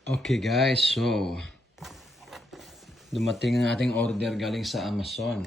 Okay guys, so dumating ang ating order galing sa Amazon.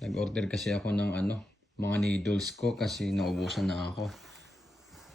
Nag-order kasi ako ng ano, mga needles ko kasi naubusan na ako.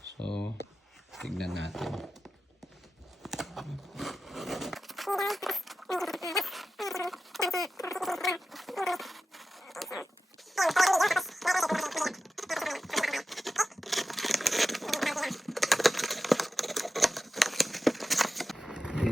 So, tignan natin.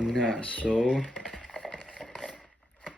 Yun nga, so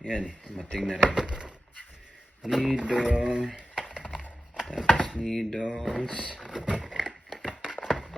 yan, dumating na rin. Needle. Tapos needles.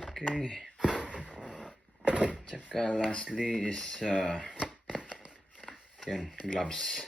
Okay. Tsaka lastly is uh, yan, gloves.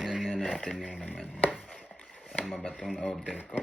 Yan nga natin yung naman. Tama ba itong order ko?